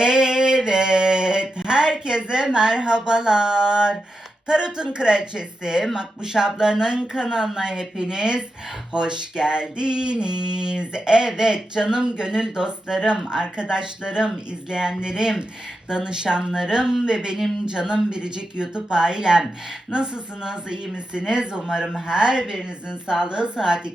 Evet, herkese merhabalar. Tarot'un kraliçesi Makbuş ablanın kanalına hepiniz hoş geldiniz. Evet canım gönül dostlarım, arkadaşlarım, izleyenlerim, danışanlarım ve benim canım biricik YouTube ailem. Nasılsınız, iyi misiniz? Umarım her birinizin sağlığı, saati,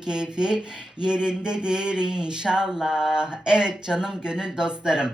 keyfi yerindedir inşallah. Evet canım gönül dostlarım.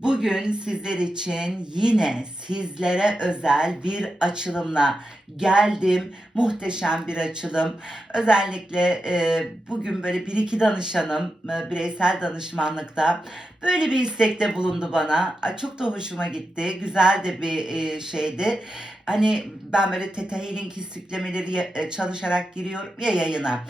Bugün sizler için yine sizlere özel bir açılımla geldim. Muhteşem bir açılım. Özellikle e, bugün böyle bir iki danışanım e, bireysel danışmanlıkta böyle bir istekte bulundu bana. Çok da hoşuma gitti. Güzel de bir e, şeydi. Hani ben böyle Theta Healing istiklemeleri e, çalışarak giriyorum ya yayına.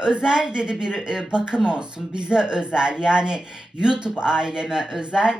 Özel dedi bir e, bakım olsun bize özel yani YouTube aileme özel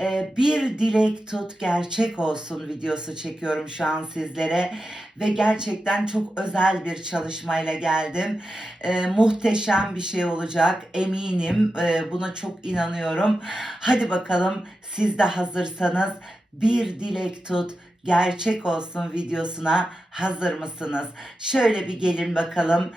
e, bir dilek tut gerçek olsun videosu çekiyorum şu an sizlere ve gerçekten çok özel bir çalışmayla geldim. E, muhteşem bir şey olacak eminim E, buna çok inanıyorum. Hadi bakalım siz de hazırsanız bir dilek tut gerçek olsun videosuna hazır mısınız? Şöyle bir gelin bakalım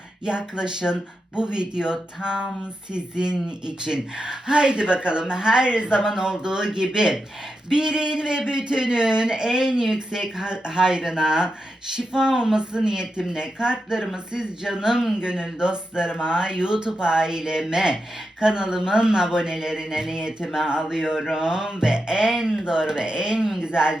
yaklaşın bu video tam sizin için. Haydi bakalım her zaman olduğu gibi birin ve bütünün en yüksek ha- hayrına şifa olması niyetimle kartlarımı siz canım gönül dostlarıma, YouTube aileme, kanalımın abonelerine niyetime alıyorum ve en doğru ve en güzel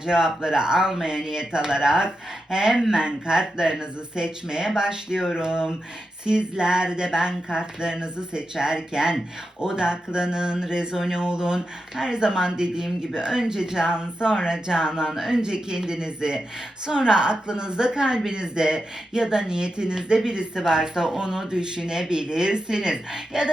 cevapları almaya niyet alarak hemen kartlarınızı seçmeye başlıyorum. Sizler de ben kartlarınızı seçerken odaklanın, rezone olun. Her zaman dediğim gibi önce can, sonra canan, önce kendinizi, sonra aklınızda, kalbinizde ya da niyetinizde birisi varsa onu düşünebilirsiniz. Ya da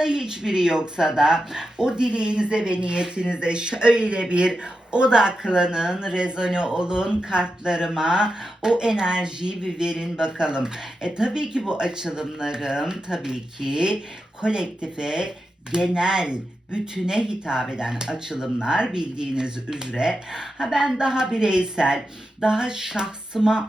hiçbiri yoksa da o dileğinize ve niyetinize şöyle bir odaklanın, rezone olun kartlarıma. O enerjiyi bir verin bakalım. E tabii ki bu açılımlarım tabii ki kolektife, genel, bütüne hitap eden açılımlar bildiğiniz üzere. Ha ben daha bireysel, daha şahsıma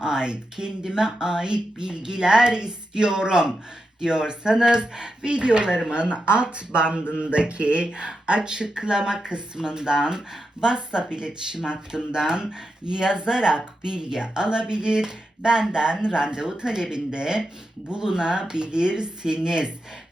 ait, kendime ait bilgiler istiyorum diyorsanız videolarımın alt bandındaki açıklama kısmından WhatsApp iletişim hattımdan yazarak bilgi alabilir. Benden randevu talebinde bulunabilirsiniz.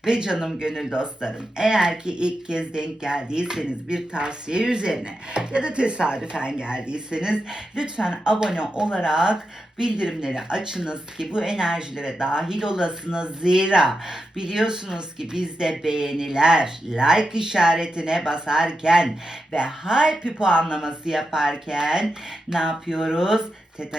Ve canım gönül dostlarım eğer ki ilk kez denk geldiyseniz bir tavsiye üzerine ya da tesadüfen geldiyseniz lütfen abone olarak bildirimleri açınız ki bu enerjilere dahil olasınız. Zira biliyorsunuz ki bizde beğeniler, like işaretine basarken ve hype puanlaması yaparken ne yapıyoruz? Theta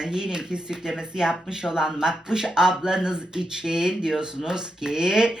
Healing istiklemesi yapmış olan Makbuş ablanız için diyorsunuz ki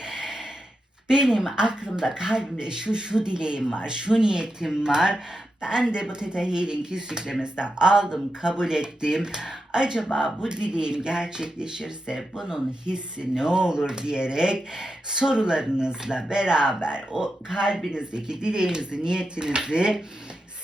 benim aklımda kalbimde şu şu dileğim var, şu niyetim var. Ben de bu Theta Healing istiklemesinden aldım, kabul ettim. Acaba bu dileğim gerçekleşirse bunun hissi ne olur diyerek sorularınızla beraber o kalbinizdeki dileğinizi, niyetinizi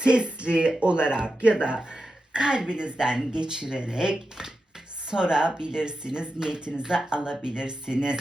sesli olarak ya da kalbinizden geçirerek sorabilirsiniz, niyetinizi alabilirsiniz.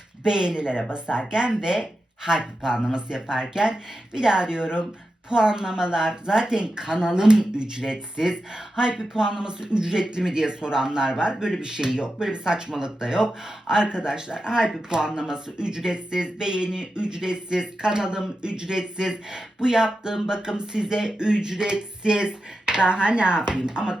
Beğenilere basarken ve harf puanlaması yaparken bir daha diyorum puanlamalar zaten kanalım ücretsiz. Hype puanlaması ücretli mi diye soranlar var. Böyle bir şey yok. Böyle bir saçmalık da yok. Arkadaşlar Hype puanlaması ücretsiz. Beğeni ücretsiz. Kanalım ücretsiz. Bu yaptığım bakım size ücretsiz. Daha ne yapayım? Ama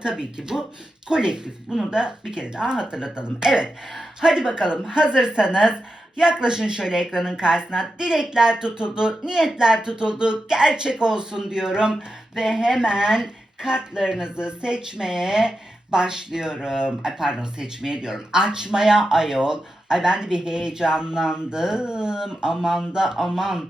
tabii ki bu kolektif. Bunu da bir kere daha hatırlatalım. Evet. Hadi bakalım hazırsanız Yaklaşın şöyle ekranın karşısına. Dilekler tutuldu, niyetler tutuldu. Gerçek olsun diyorum. Ve hemen kartlarınızı seçmeye başlıyorum. Ay pardon seçmeye diyorum. Açmaya ayol. Ay ben de bir heyecanlandım. Aman da aman.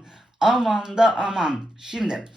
Aman da aman. Şimdi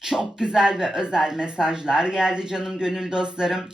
çok güzel ve özel mesajlar geldi canım gönül dostlarım.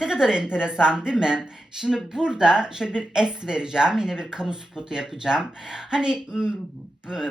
Ne kadar enteresan değil mi? Şimdi burada şöyle bir es vereceğim. Yine bir kamu spotu yapacağım. Hani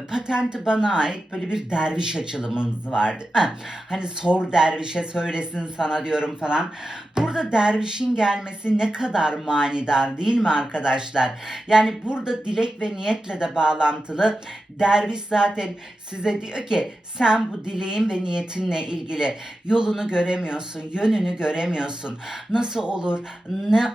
patenti bana ait böyle bir derviş açılımımız var değil mi? Hani sor dervişe söylesin sana diyorum falan. Burada dervişin gelmesi ne kadar manidar değil mi arkadaşlar? Yani burada dilek ve niyetle de bağlantılı. Derviş zaten size diyor ki sen bu dileğin ve niyetinle ilgili yolunu göremiyorsun, yönünü göremiyorsun. Nasıl olur? Ne,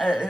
e,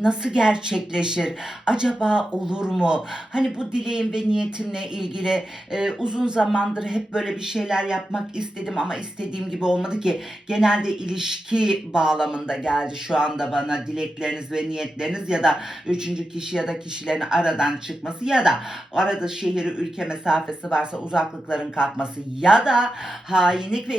nasıl gerçekleşir? Acaba olur mu? Hani bu dileğin ve niyetimle ilgili e, uzun zamandır hep böyle bir şeyler yapmak istedim ama istediğim gibi olmadı ki. Genelde ilişki bağlamında geldi şu anda bana dilekleriniz ve niyetleriniz ya da üçüncü kişi ya da kişilerin aradan çıkması ya da arada şehri ülke mesafesi varsa uzaklıkların kalkması ya da hainlik ve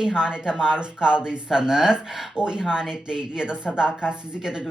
ihanete maruz kaldıysanız o ihanetle ilgili ya da sadakatsizlik ya da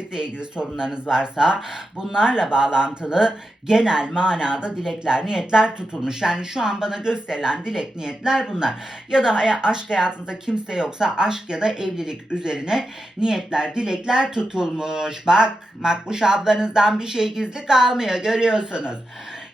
güvensizlikle ilgili sorunlarınız varsa bunlarla bağlantılı genel manada dilekler, niyetler tutulmuş. Yani şu an bana gösterilen dilek, niyetler bunlar. Ya da aşk hayatınızda kimse yoksa aşk ya da evlilik üzerine niyetler, dilekler tutulmuş. Bak, Makbuş ablanızdan bir şey gizli kalmıyor görüyorsunuz.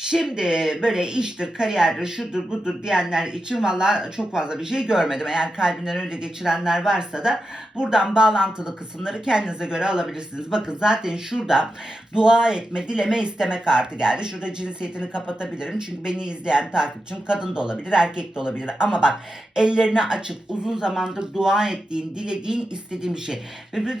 Şimdi böyle iştir, kariyerdir, şudur, budur diyenler için valla çok fazla bir şey görmedim. Eğer kalbinden öyle geçirenler varsa da buradan bağlantılı kısımları kendinize göre alabilirsiniz. Bakın zaten şurada dua etme, dileme, isteme kartı geldi. Şurada cinsiyetini kapatabilirim. Çünkü beni izleyen takipçim kadın da olabilir, erkek de olabilir. Ama bak ellerini açıp uzun zamandır dua ettiğin, dilediğin, istediğin bir şey. Ve bir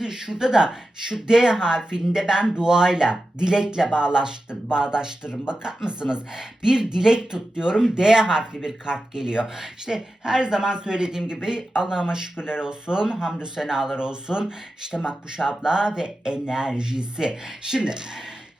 de şurada da şu D harfinde ben duayla, dilekle bağlaştır, bağdaştırırım. Bakar mısınız? Bir dilek tut diyorum. D harfli bir kart geliyor. İşte her zaman söylediğim gibi Allah'ıma şükürler olsun, hamdü senalar olsun. İşte Makbuş abla ve enerjisi. Şimdi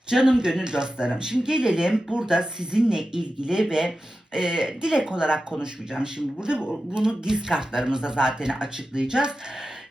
canım gönül dostlarım. Şimdi gelelim burada sizinle ilgili ve e, dilek olarak konuşmayacağım. Şimdi burada bu- bunu diz kartlarımızda zaten açıklayacağız.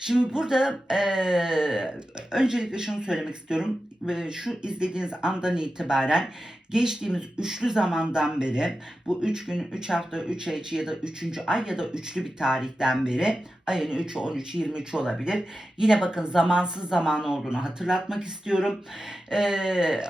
Şimdi burada eee, öncelikle şunu söylemek istiyorum. Ve Şu izlediğiniz andan itibaren geçtiğimiz üçlü zamandan beri bu üç gün, üç hafta, üç ay ya da üçüncü ay ya da üçlü bir tarihten beri ayın 3'ü, 13'ü, 23'ü olabilir. Yine bakın zamansız zaman olduğunu hatırlatmak istiyorum. Eee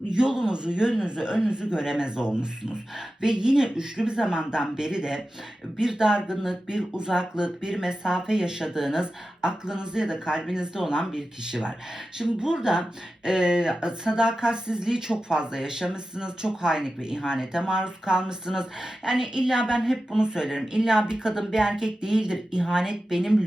yolunuzu, yönünüzü, önünüzü göremez olmuşsunuz. Ve yine üçlü bir zamandan beri de bir dargınlık, bir uzaklık, bir mesafe yaşadığınız aklınızda ya da kalbinizde olan bir kişi var. Şimdi burada e, sadakatsizliği çok fazla yaşamışsınız. Çok hainlik ve ihanete maruz kalmışsınız. Yani illa ben hep bunu söylerim. İlla bir kadın bir erkek değildir. İhanet benim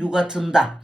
lügatımda.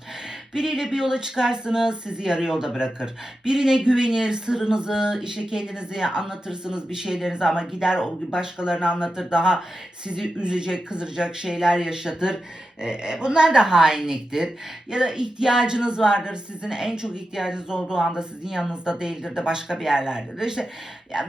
Biriyle bir yola çıkarsınız sizi yarı yolda bırakır. Birine güvenir sırrınızı işte kendinizi anlatırsınız bir şeylerinizi ama gider başkalarına anlatır daha sizi üzecek kızdıracak şeyler yaşatır. Ee, bunlar da hainliktir. Ya da ihtiyacınız vardır sizin en çok ihtiyacınız olduğu anda sizin yanınızda değildir de başka bir yerlerdedir. İşte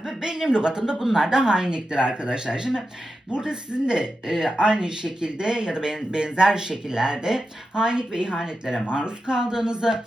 be- benim lügatımda bunlar da hainliktir arkadaşlar. Şimdi burada sizin de e, aynı şekilde ya da ben- benzer şekillerde hainlik ve ihanetlere maruz kaldığınızı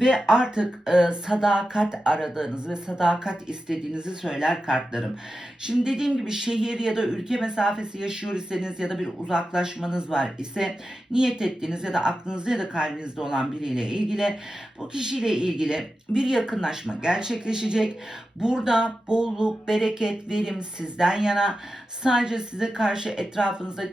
ve artık e, sadakat aradığınızı ve sadakat istediğinizi söyler kartlarım. Şimdi dediğim gibi şehir ya da ülke mesafesi yaşıyor iseniz ya da bir uzaklaşmanız var ise niyet ettiğiniz ya da aklınızda ya da kalbinizde olan biriyle ilgili bu kişiyle ilgili bir yakınlaşma gerçekleşecek. Burada bolluk, bereket, verim sizden yana sadece size karşı etrafınızda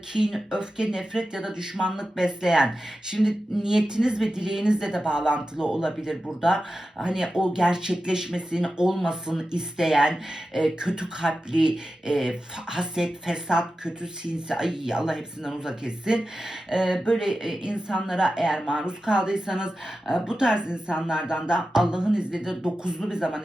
kin, öfke, nefret ya da düşmanlık besleyen şimdi niyetiniz ve dileğinizle de bağlantılı olabilir burada. Hani o gerçekleşmesin, olmasın isteyen e, kötü kalpli, e, haset, fesat, kötü sinsi, ay Allah hepsinden uzak etsin. E, böyle e, insanlara eğer maruz kaldıysanız e, bu tarz insanlardan da Allah'ın izniyle dokuzlu bir zaman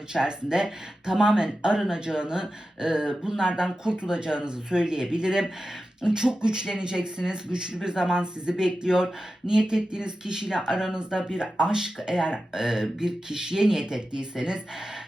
içerisinde tamamen arınacağını, e, bunlardan kurtulacağınızı söyleyebilirim. Çok güçleneceksiniz. Güçlü bir zaman sizi bekliyor. Niyet ettiğiniz kişiyle aranızda bir aşk eğer e, bir kişiye niyet ettiyseniz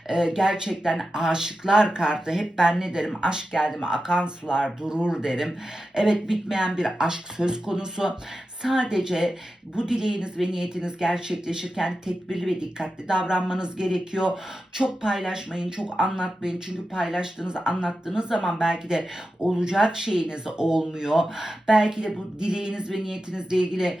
e, gerçekten aşıklar kartı hep ben ne derim aşk geldi mi akan sular durur derim. Evet bitmeyen bir aşk söz konusu. Sadece bu dileğiniz ve niyetiniz gerçekleşirken tedbirli ve dikkatli davranmanız gerekiyor. Çok paylaşmayın, çok anlatmayın. Çünkü paylaştığınız, anlattığınız zaman belki de olacak şeyiniz olmuyor. Belki de bu dileğiniz ve niyetinizle ilgili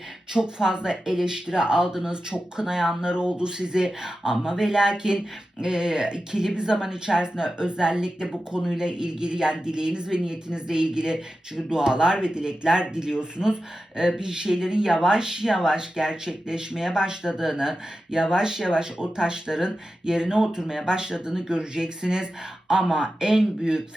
çok fazla eleştiri aldınız. Çok kınayanlar oldu sizi. Ama ve lakin e, ikili bir zaman içerisinde özellikle bu konuyla ilgili yani dileğiniz ve niyetinizle ilgili çünkü dualar ve dilekler diliyorsunuz e, bir şeylerin yavaş yavaş gerçekleşmeye başladığını yavaş yavaş o taşların yerine oturmaya başladığını göreceksiniz. Ama en büyük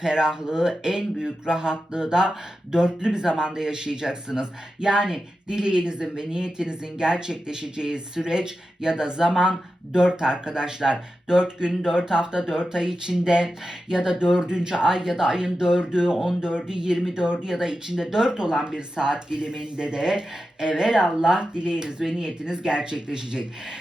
ferahlığı en büyük rahatlığı da dörtlü bir zamanda yaşayacaksınız. Yani dileğinizin ve niyetinizin gerçekleşeceği süreç ya da zaman dört arkadaşlar. Dört gün, dört hafta, dört ay içinde ya da dördüncü ay ya da ayın dördü, on dördü, yirmi dördü ya da içinde dört olan bir saat diliminde de evvel Allah dileğiniz ve niyetiniz gerçekleşecek.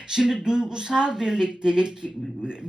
Şimdi duygusal birliktelik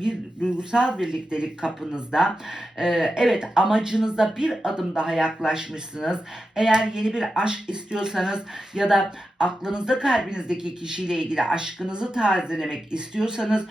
bir duygusal birliktelik kapınızda. Ee, evet amacınıza bir adım daha yaklaşmışsınız. Eğer yeni bir aşk istiyorsanız ya da aklınızda kalbinizdeki kişiyle ilgili aşkınızı tazelemek istiyorsanız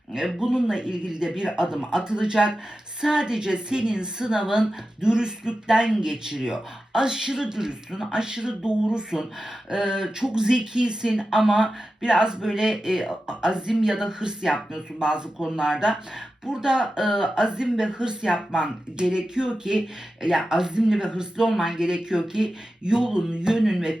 e, bununla ilgili de bir adım atılacak. Sadece senin sınavın dürüstlükten geçiriyor. Aşırı dürüstsün, aşırı doğrusun, e, çok zekisin ama biraz böyle e, azim ya da hırs yapmıyorsun bazı konularda. Burada azim ve hırs yapman gerekiyor ki, yani azimli ve hırslı olman gerekiyor ki yolun, yönün ve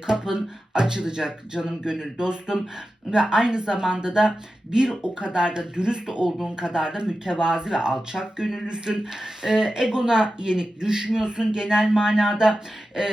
kapın açılacak canım gönül dostum ve aynı zamanda da bir o kadar da dürüst olduğun kadar da mütevazi ve alçak gönüllüsün. E, egona yenik düşmüyorsun genel manada e,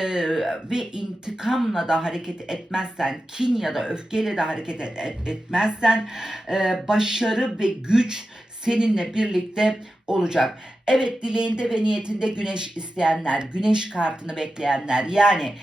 ve intikamla da hareket etmezsen, kin ya da öfkeyle de hareket et, et, etmezsen e, başarı ve güç seninle birlikte olacak. Evet dileğinde ve niyetinde güneş isteyenler, güneş kartını bekleyenler yani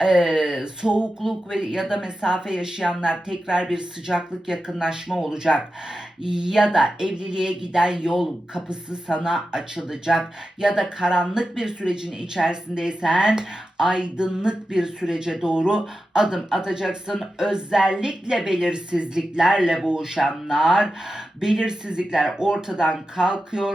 e, soğukluk ve ya da mesafe yaşayanlar tekrar bir sıcaklık yakınlaşma olacak. Ya da evliliğe giden yol kapısı sana açılacak. Ya da karanlık bir sürecin içerisindeysen aydınlık bir sürece doğru adım atacaksın. Özellikle belirsizliklerle boğuşanlar, belirsizlikler ortadan kalkıyor.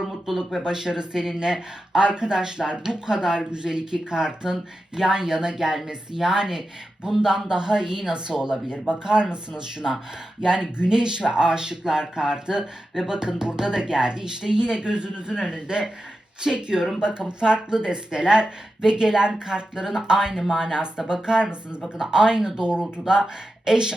Mutluluk ve başarı seninle. Arkadaşlar bu kadar güzel iki kartın yan yana gelmesi yani bundan daha iyi nasıl olabilir? Bakar mısınız şuna? Yani güneş ve aşıklar kartı ve bakın burada da geldi. İşte yine gözünüzün önünde çekiyorum. Bakın farklı desteler ve gelen kartların aynı manasına bakar mısınız? Bakın aynı doğrultuda eş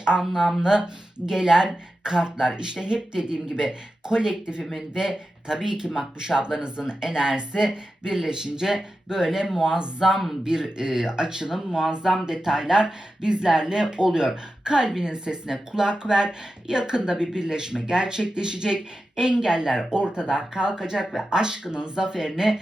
anlamlı gelen kartlar. İşte hep dediğim gibi kolektifimin ve tabii ki Makbuş ablanızın enerjisi birleşince böyle muazzam bir e, açılım, muazzam detaylar bizlerle oluyor. Kalbinin sesine kulak ver. Yakında bir birleşme gerçekleşecek. Engeller ortadan kalkacak ve aşkının zaferini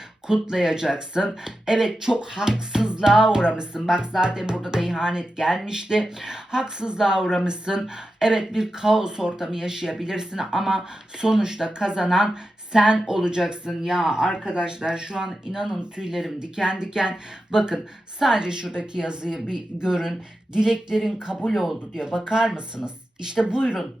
kutlayacaksın. Evet çok haksızlığa uğramışsın. Bak zaten burada da ihanet gelmişti. Haksızlığa uğramışsın. Evet bir kaos ortamı yaşayabilirsin ama sonuçta kazanan sen olacaksın ya arkadaşlar şu an inanın tüylerim diken diken bakın sadece şuradaki yazıyı bir görün dileklerin kabul oldu diyor bakar mısınız işte buyurun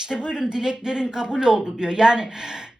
işte buyurun dileklerin kabul oldu diyor. Yani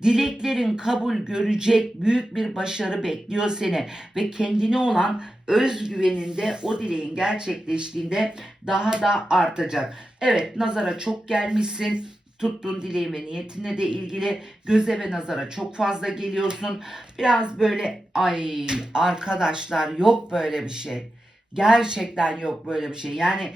dileklerin kabul görecek büyük bir başarı bekliyor seni ve kendine olan özgüveninde o dileğin gerçekleştiğinde daha da artacak. Evet nazara çok gelmişsin tuttuğun dileğin ve niyetinle de ilgili göze ve nazara çok fazla geliyorsun. Biraz böyle ay arkadaşlar yok böyle bir şey. Gerçekten yok böyle bir şey. Yani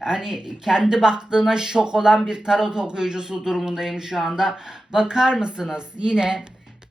hani kendi baktığına şok olan bir tarot okuyucusu durumundayım şu anda. Bakar mısınız? Yine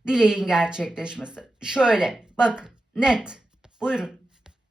dileğin gerçekleşmesi. Şöyle bak net. Buyurun.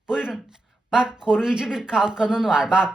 Buyurun. Bak koruyucu bir kalkanın var. Bak.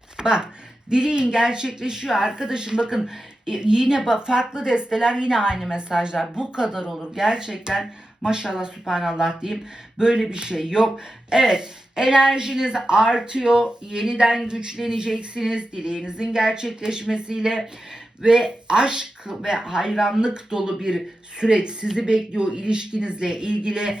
Bak. Dileğin gerçekleşiyor arkadaşım. Bakın e, yine farklı desteler yine aynı mesajlar. Bu kadar olur. Gerçekten maşallah sübhanallah diyeyim. Böyle bir şey yok. Evet enerjiniz artıyor. Yeniden güçleneceksiniz. Dileğinizin gerçekleşmesiyle ve aşk ve hayranlık dolu bir süreç sizi bekliyor ilişkinizle ilgili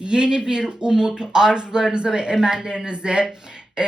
yeni bir umut arzularınıza ve emellerinize e,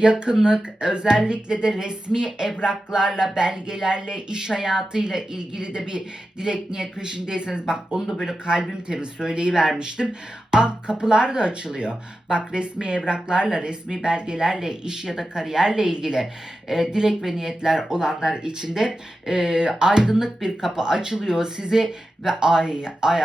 yakınlık özellikle de resmi evraklarla belgelerle iş hayatıyla ilgili de bir dilek niyet peşindeyseniz bak onu da böyle kalbim temiz söyleyivermiştim. Ah kapılar da açılıyor. Bak resmi evraklarla resmi belgelerle iş ya da kariyerle ilgili e, dilek ve niyetler olanlar içinde e, aydınlık bir kapı açılıyor sizi ve ay ay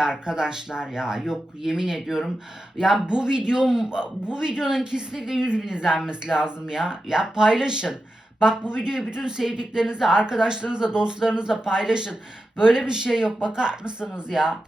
arkadaşlar ya yok yemin ediyorum. Ya bu videom bu videonun kesinlikle 100 bin izlenmesi lazım ya. Ya paylaşın. Bak bu videoyu bütün sevdiklerinizle arkadaşlarınızla dostlarınızla paylaşın. Böyle bir şey yok. Bakar mısınız ya?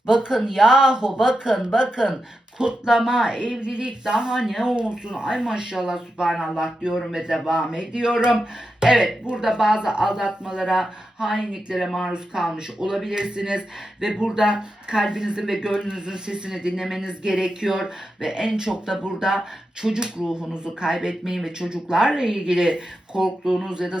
Bakın yahu bakın bakın kutlama evlilik daha ne olsun? Ay maşallah subhanallah diyorum ve devam ediyorum. Evet burada bazı aldatmalara, hainliklere maruz kalmış olabilirsiniz. Ve burada kalbinizin ve gönlünüzün sesini dinlemeniz gerekiyor. Ve en çok da burada çocuk ruhunuzu kaybetmeyin ve çocuklarla ilgili korktuğunuz ya da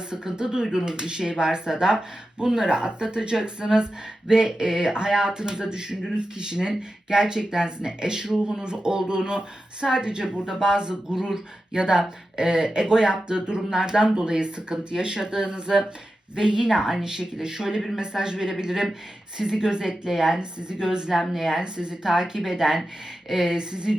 sıkıntı duyduğunuz bir şey varsa da bunları atlatacaksınız. Ve e, hayatınızda düşündüğünüz kişinin gerçekten sizin eş ruhunuz olduğunu sadece burada bazı gurur ya da e, ego yaptığı durumlardan dolayı sıkıntı yaşadığınızı ve yine aynı şekilde şöyle bir mesaj verebilirim. Sizi gözetleyen, sizi gözlemleyen, sizi takip eden, e, sizi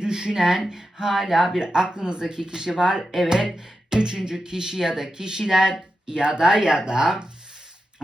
düşünen hala bir aklınızdaki kişi var. Evet, üçüncü kişi ya da kişiler ya da ya da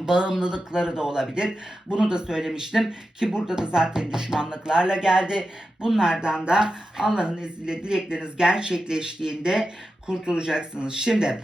bağımlılıkları da olabilir. Bunu da söylemiştim ki burada da zaten düşmanlıklarla geldi. Bunlardan da Allah'ın izniyle dilekleriniz gerçekleştiğinde kurtulacaksınız. Şimdi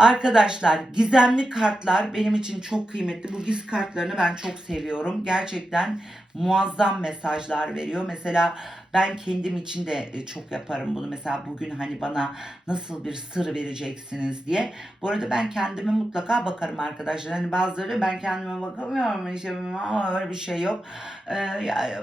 Arkadaşlar gizemli kartlar benim için çok kıymetli. Bu giz kartlarını ben çok seviyorum. Gerçekten muazzam mesajlar veriyor. Mesela ben kendim için de e, çok yaparım bunu. Mesela bugün hani bana nasıl bir sır vereceksiniz diye. Bu arada ben kendime mutlaka bakarım arkadaşlar. Hani bazıları ben kendime bakamıyorum. işte ama öyle bir şey yok. Ee,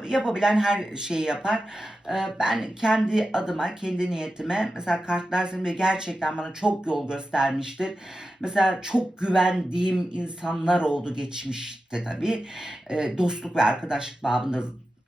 yapabilen her şeyi yapar. Ee, ben kendi adıma, kendi niyetime mesela kartlar simge gerçekten bana çok yol göstermiştir. Mesela çok güvendiğim insanlar oldu geçmişte tabii. Ee, dostluk ve arkadaşlık babında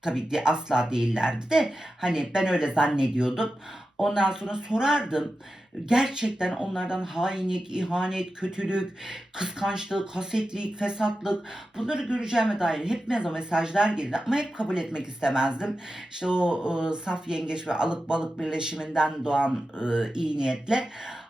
tabii de asla değillerdi de hani ben öyle zannediyordum. Ondan sonra sorardım. Gerçekten onlardan hainlik, ihanet, kötülük, kıskançlık, hasetlik, fesatlık bunları göreceğime dair hep mesajlar geldi ama hep kabul etmek istemezdim. İşte o e, saf yengeç ve alık balık birleşiminden doğan e, iyi niyetle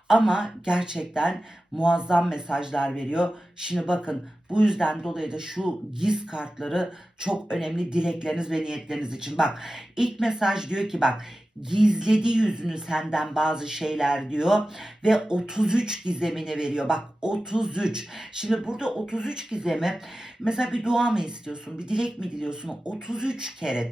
ama gerçekten muazzam mesajlar veriyor. Şimdi bakın bu yüzden dolayı da şu giz kartları çok önemli dilekleriniz ve niyetleriniz için. Bak ilk mesaj diyor ki bak gizledi yüzünü senden bazı şeyler diyor ve 33 gizemini veriyor. Bak 33. Şimdi burada 33 gizemi mesela bir dua mı istiyorsun, bir dilek mi diliyorsun? 33 kere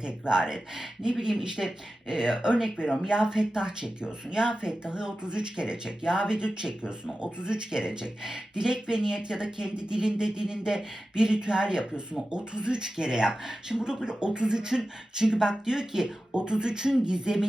tekrar et. Ne bileyim işte e, örnek veriyorum ya Fettah çekiyorsun. Ya Fettah'ı 33 kere çek. Ya Vedüt çekiyorsun. 33 kere çek. Dilek ve niyet ya da kendi dilinde dilinde bir ritüel yapıyorsun. 33 kere yap. Şimdi burada böyle 33'ün çünkü bak diyor ki 33'ün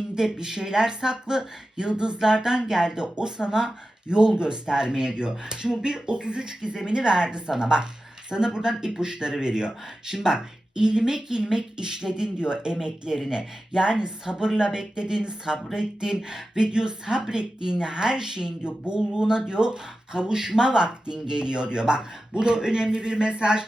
gizeminde bir şeyler saklı. Yıldızlardan geldi. O sana yol göstermeye diyor. Şimdi bir 33 gizemini verdi sana bak. Sana buradan ipuçları veriyor. Şimdi bak ilmek ilmek işledin diyor emeklerini. Yani sabırla bekledin, sabrettin ve diyor sabrettiğin her şeyin diyor bolluğuna diyor kavuşma vaktin geliyor diyor. Bak bu da önemli bir mesaj.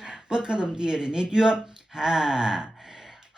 Bakalım diğeri ne diyor? Ha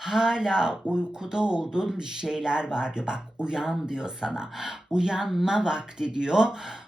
hala uykuda olduğun bir şeyler var diyor. Bak uyan diyor sana. Uyanma vakti diyor.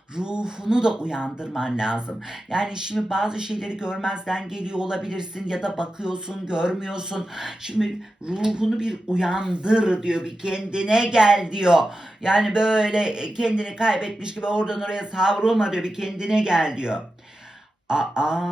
Ruhunu da uyandırman lazım. Yani şimdi bazı şeyleri görmezden geliyor olabilirsin ya da bakıyorsun görmüyorsun. Şimdi ruhunu bir uyandır diyor. Bir kendine gel diyor. Yani böyle kendini kaybetmiş gibi oradan oraya savrulma diyor. Bir kendine gel diyor. Aa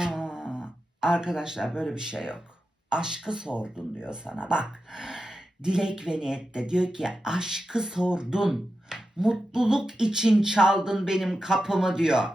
arkadaşlar böyle bir şey yok aşkı sordun diyor sana. Bak dilek ve niyette diyor ki aşkı sordun. Mutluluk için çaldın benim kapımı diyor.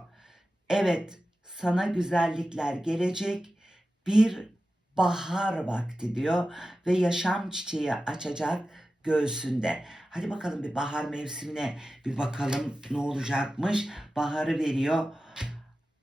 Evet sana güzellikler gelecek bir bahar vakti diyor ve yaşam çiçeği açacak göğsünde. Hadi bakalım bir bahar mevsimine bir bakalım ne olacakmış. Baharı veriyor.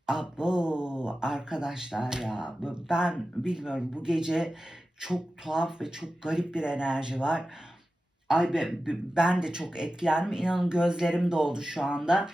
Abo arkadaşlar ya ben bilmiyorum bu gece çok tuhaf ve çok garip bir enerji var. Ay be- b- ben de çok etkilendim. İnanın gözlerim doldu şu anda.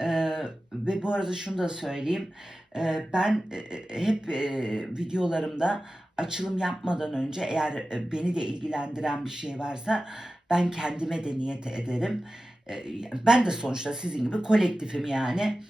Ee, ve bu arada şunu da söyleyeyim. Ee, ben e, hep e, videolarımda açılım yapmadan önce eğer e, beni de ilgilendiren bir şey varsa ben kendime de niyet ederim. Ee, ben de sonuçta sizin gibi kolektifim yani.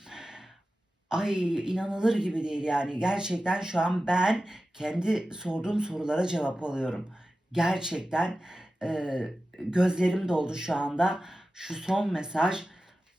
Ay inanılır gibi değil yani. Gerçekten şu an ben kendi sorduğum sorulara cevap alıyorum. Gerçekten e, gözlerim doldu şu anda. Şu son mesaj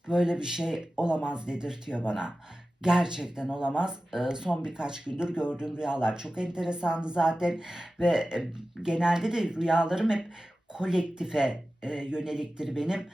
böyle bir şey olamaz dedirtiyor bana. Gerçekten olamaz. E, son birkaç gündür gördüğüm rüyalar çok enteresandı zaten ve e, genelde de rüyalarım hep kolektife e, yöneliktir benim.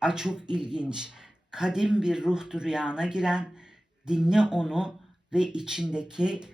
Ay çok ilginç. Kadim bir ruhtur rüyana giren. Dinle onu ve içindeki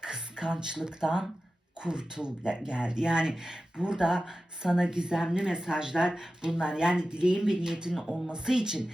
kıskançlıktan kurtul geldi. Yani burada sana gizemli mesajlar bunlar. Yani dileğin ve niyetinin olması için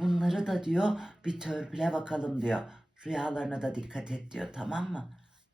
bunları da diyor bir törpüle bakalım diyor. Rüyalarına da dikkat et diyor tamam mı?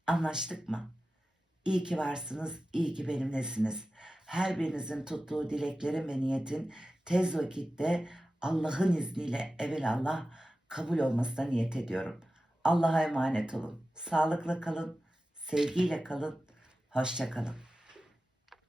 Anlaştık mı? İyi ki varsınız, iyi ki benimlesiniz. Her birinizin tuttuğu dileklerin ve niyetin tez vakitte Allah'ın izniyle evelallah kabul olmasına niyet ediyorum. Allah'a emanet olun. Sağlıkla kalın, sevgiyle kalın, hoşça kalın.